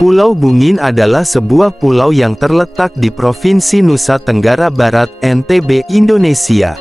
Pulau Bungin adalah sebuah pulau yang terletak di Provinsi Nusa Tenggara Barat, NTB, Indonesia.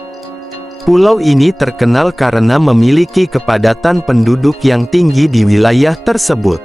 Pulau ini terkenal karena memiliki kepadatan penduduk yang tinggi di wilayah tersebut.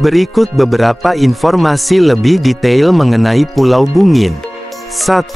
Berikut beberapa informasi lebih detail mengenai Pulau Bungin. 1.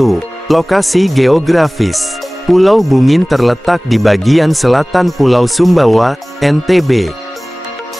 Lokasi geografis Pulau Bungin terletak di bagian selatan Pulau Sumbawa, NTB.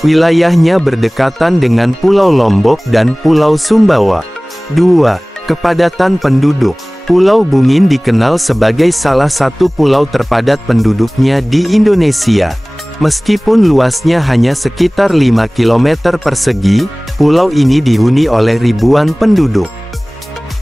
Wilayahnya berdekatan dengan Pulau Lombok dan Pulau Sumbawa. 2. Kepadatan penduduk Pulau Bungin dikenal sebagai salah satu pulau terpadat penduduknya di Indonesia. Meskipun luasnya hanya sekitar 5 km persegi, pulau ini dihuni oleh ribuan penduduk.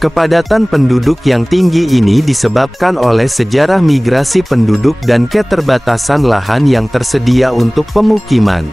Kepadatan penduduk yang tinggi ini disebabkan oleh sejarah migrasi penduduk dan keterbatasan lahan yang tersedia untuk pemukiman.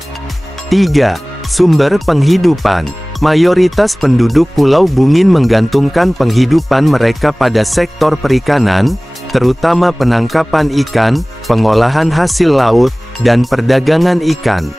3. Sumber penghidupan Mayoritas penduduk Pulau Bungin menggantungkan penghidupan mereka pada sektor perikanan, terutama penangkapan ikan, pengolahan hasil laut, dan perdagangan ikan.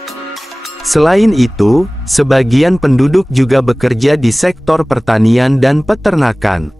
Selain itu, sebagian penduduk juga bekerja di sektor pertanian dan peternakan.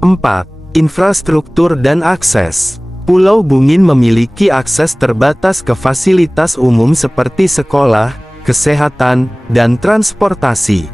4. Infrastruktur dan akses Pulau Bungin memiliki akses terbatas ke fasilitas umum seperti sekolah, kesehatan, dan transportasi.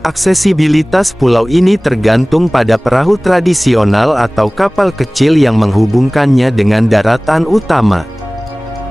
Aksesibilitas pulau ini tergantung pada perahu tradisional atau kapal kecil yang menghubungkannya dengan daratan utama.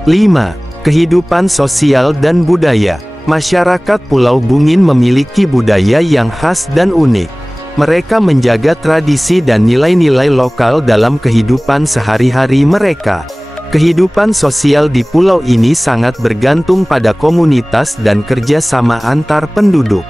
5. Kehidupan sosial dan budaya Masyarakat Pulau Bungin memiliki budaya yang khas dan unik. Mereka menjaga tradisi dan nilai-nilai lokal dalam kehidupan sehari-hari mereka. Kehidupan sosial di pulau ini sangat bergantung pada komunitas dan kerjasama antar penduduk.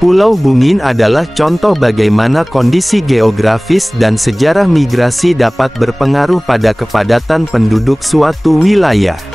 Pulau Bungin adalah contoh bagaimana kondisi geografis dan sejarah migrasi dapat berpengaruh pada kepadatan penduduk suatu wilayah.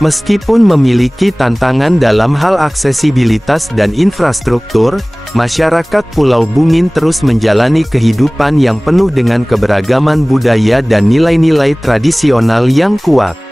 Meskipun memiliki tantangan dalam hal aksesibilitas dan infrastruktur, masyarakat Pulau Bungin terus menjalani kehidupan yang penuh dengan keberagaman budaya dan nilai-nilai tradisional yang kuat.